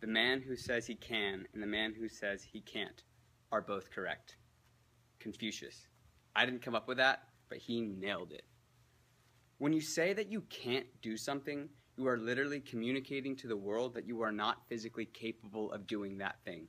The man who says he can and the man who says he can't are both correct. Confucius. I didn't come up with that, but he nailed it. When you say that you can't do something, you are literally communicating to the world that you are not physically capable of doing that thing.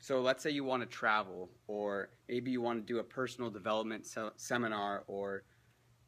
So let's say you want to travel, or maybe you want to do a personal development se- seminar, or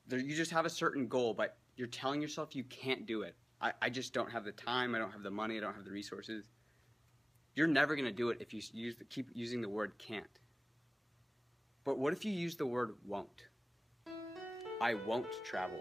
there, you just have a certain goal, but you're telling yourself you can't do it. I, I just don't have the time, I don't have the money, I don't have the resources. You're never going to do it if you use the, keep using the word can't. But what if you use the word won't? I won't travel.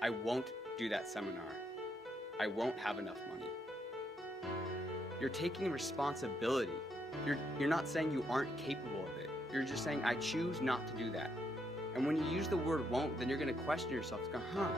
I won't do that seminar. I won't have enough money. You're taking responsibility. You're, you're not saying you aren't capable of it. You're just saying, I choose not to do that. And when you use the word won't, then you're going to question yourself. Go, huh,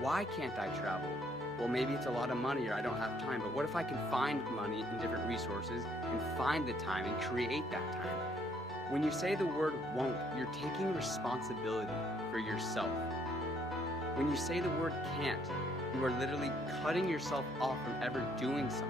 why can't I travel? Well, maybe it's a lot of money or I don't have time, but what if I can find money in different resources and find the time and create that time? When you say the word won't, you're taking responsibility for yourself. When you say the word can't, you are literally cutting yourself off from ever doing something.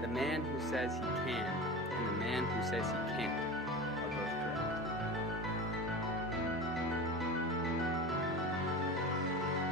The man who says he can and the man who says he can't